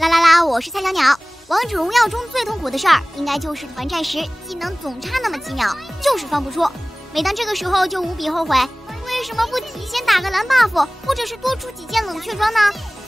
啦啦啦！我是菜鸟鸟。王者荣耀中最痛苦的事儿，应该就是团战时技能总差那么几秒，就是放不出。每当这个时候，就无比后悔，为什么不提前打个蓝 buff，或者是多出几件冷却装呢？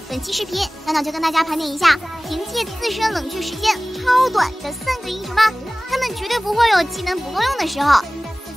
本期视频，小鸟就跟大家盘点一下，凭借自身冷却时间超短的三个英雄吧。他们绝对不会有技能不够用的时候。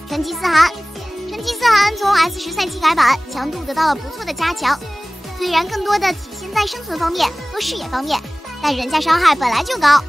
成吉思汗，成吉思汗从 S 十赛季改版，强度得到了不错的加强。虽然更多的体现在生存方面和视野方面，但人家伤害本来就高。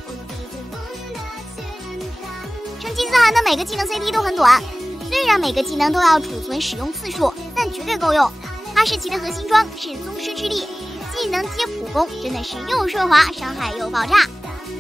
成吉思汗的每个技能 CD 都很短，虽然每个技能都要储存使用次数，但绝对够用。哈士奇的核心装是宗师之力，技能接普攻真的是又顺滑，伤害又爆炸。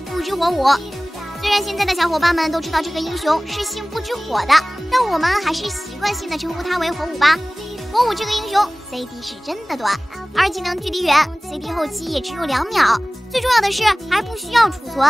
不知火舞，虽然现在的小伙伴们都知道这个英雄是姓不知火的，但我们还是习惯性的称呼他为火舞吧。火舞这个英雄 CD 是真的短，二技能距离远，CD 后期也只有两秒。最重要的是还不需要储存，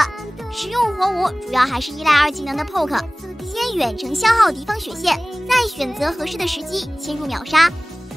使用火舞主要还是依赖二技能的 poke，先远程消耗敌方血线，再选择合适的时机切入秒杀。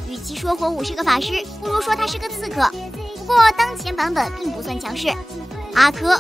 与其说火舞是个法师，不如说他是个刺客。不过当前版本并不算强势。阿珂，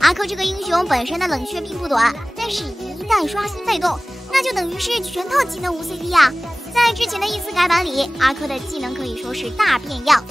阿珂这个英雄本身的冷却并不短，但是一旦刷新被动，那就等于是全套技能无 CD 啊。在之前的一次改版里，阿珂的技能可以说是大变样，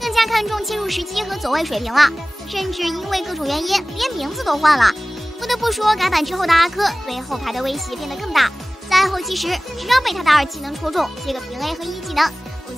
更加看重切入时机和走位水平了，甚至因为各种原因连名字都换了。不得不说，改版之后的阿珂对后排的威胁变得更大，在后期时只要被他的二技能戳中，接个平 A 和一技能，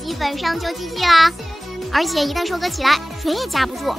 基本上就 GG 啦。而且一旦收割起来，谁也夹不住。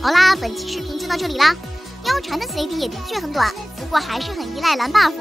好啦，本期视频就到这里啦。貂蝉的 CD 也的确很短，不过还是很依赖蓝 buff，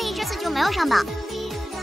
所以这次就没有上榜。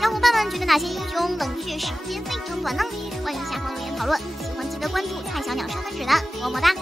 小伙伴们觉得哪些英雄冷却时间非常短呢？欢迎下方留言讨论。喜欢记得关注菜小鸟上分指南，么么哒。